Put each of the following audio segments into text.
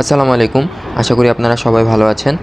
আসসালামু আলাইকুম। আশা করি আপনারা সবাই ভালো আছেন।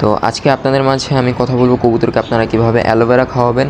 তো আজকে আপনাদের মাঝে আমি কথা বলব কবুতরকে আপনারা কীভাবে অ্যালোভেরা খাওয়াবেন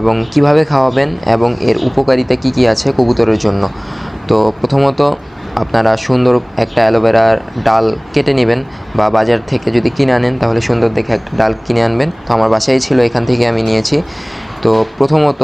এবং কীভাবে খাওয়াবেন এবং এর উপকারিতা কি কি আছে কবুতরের জন্য। তো প্রথমত আপনারা সুন্দর একটা অ্যালোভেরার ডাল কেটে নেবেন বা বাজার থেকে যদি কিনে আনেন তাহলে সুন্দর দেখে একটা ডাল কিনে আনবেন। তো আমার বাসায় ছিল, এখান থেকে আমি নিয়েছি। তো প্রথমত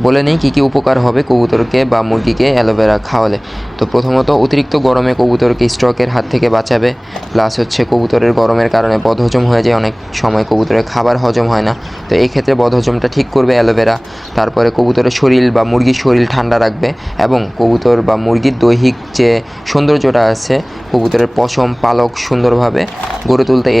বলে নেই কী কী উপকার হবে কবুতরকে বা মুরগিকে অ্যালোভেরা খাওয়ালে। তো প্রথমত অতিরিক্ত গরমে কবুতরকে স্ট্রোকের হাত থেকে বাঁচাবে। প্লাস হচ্ছে কবুতরের গরমের কারণে বদহজম হয়ে যায়, অনেক সময় কবুতরের খাবার হজম হয় না। তো এই ক্ষেত্রে বদহজমটা ঠিক করবে অ্যালোভেরা। তারপরে কবুতরের শরীর বা মুরগির শরীর ঠান্ডা রাখবে এবং কবুতর বা মুরগির দৈহিক যে সৌন্দর্যটা আছে, কবুতরের পশম, পালক সুন্দরভাবে গড়ে তুলতে এই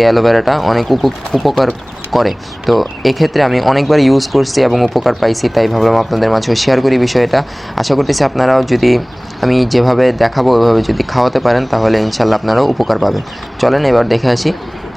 অ্যালোভেরাটা অনেক উপ- উপকার করে। তো এক্ষেত্রে আমি অনেকবার ইউজ করছি এবং উপকার পাইছি, তাই ভাবলাম আপনাদের মাঝেও শেয়ার করি বিষয়টা। আশা করতেছি আপনারাও যদি আমি যেভাবে দেখাবো, ওইভাবে যদি খাওয়াতে পারেন, তাহলে ইনশাল্লাহ আপনারাও উপকার পাবেন। চলেন এবার দেখে আসি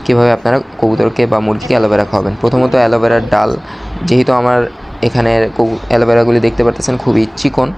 কীভাবে আপনারা কবুতরকে বা মুরগিকে অ্যালোভেরা খাওয়াবেন। প্রথমত অ্যালোভেরার ডাল, যেহেতু আমার এখানে কবু- অ্যালোভেরাগুলি দেখতে পারতেছেন খুবই চিকন,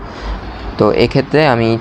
তো এক্ষেত্রে আমি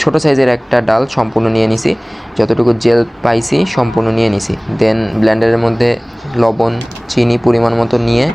ছোট সাইজের একটা ডাল সম্পূর্ণ নিয়ে নিছি। যতটুকু জেল পাইছি সম্পূর্ণ নিয়ে নিছি। দেন ব্লেন্ডারের মধ্যে লবণ, চিনি পরিমাণ মতো নিয়ে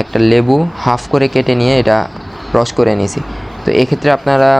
একটা লেবু হাফ করে কেটে নিয়ে এটা রস করে নিছি। তো এক্ষেত্রে আপনারা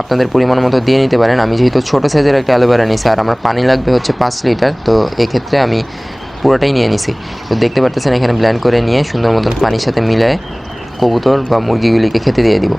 আপনাদের পরিমাণ মতো দিয়ে নিতে পারেন। আমি যেহেতু ছোটো সাইজের একটা অ্যালোভেরা নিছি আর আমার পানি লাগবে হচ্ছে পাঁচ লিটার, তো এক্ষেত্রে আমি পুরোটাই নিয়ে নিছি। তো দেখতে পারতেছেন এখানে ব্ল্যান্ড করে নিয়ে সুন্দর মতন পানির সাথে মিলায়ে কবুতর বা মুরগিগুলিকে খেতে দিয়ে দিব।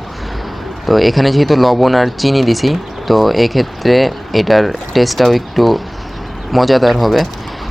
তো এখানে যেহেতু লবণ আর চিনি দিছি, তো এক্ষেত্রে এটার টেস্টটাও একটু মজাদার হবে।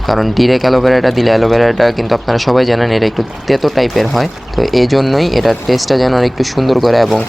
কারণ ডিরেক্ট অ্যালোভেরাটা দিলে অ্যালোভেরাটা কিন্তু আপনারা সবাই জানেন, এটা একটু তেতো টাইপের হয়। তো এই জন্যই এটার টেস্টটা যেন একটু সুন্দর করে এবং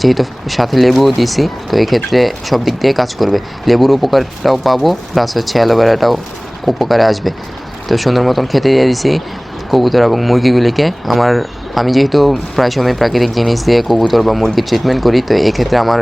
যেহেতু সাথে লেবুও দিছি, তো এক্ষেত্রে সব দিক দিয়ে কাজ করবে। লেবুর উপকারটাও পাবো প্লাস হচ্ছে অ্যালোভেরাটাও উপকারে আসবে। তো সুন্দর মতন খেতে দিয়ে দিছি। কবুতর এবং মুরগিগুলিকে আমার, আমি যেহেতু প্রায় সময় প্রাকৃতিক জিনিস দিয়ে কবুতর বা মুরগির ট্রিটমেন্ট করি, তো এক্ষেত্রে আমার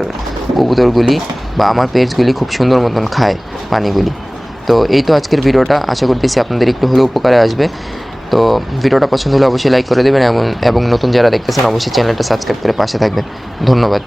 কবুতরগুলি বা আমার পেটসগুলি খুব সুন্দর মতন খায় পানিগুলি। তো এই তো আজকের ভিডিওটা, আশা করতেছি আপনাদের একটু হলেও উপকারে আসবে। তো ভিডিওটা পছন্দ হলে অবশ্যই লাইক করে দেবেন এবং এবং নতুন যারা দেখতেছেন অবশ্যই চ্যানেলটা সাবস্ক্রাইব করে পাশে থাকবেন। ধন্যবাদ।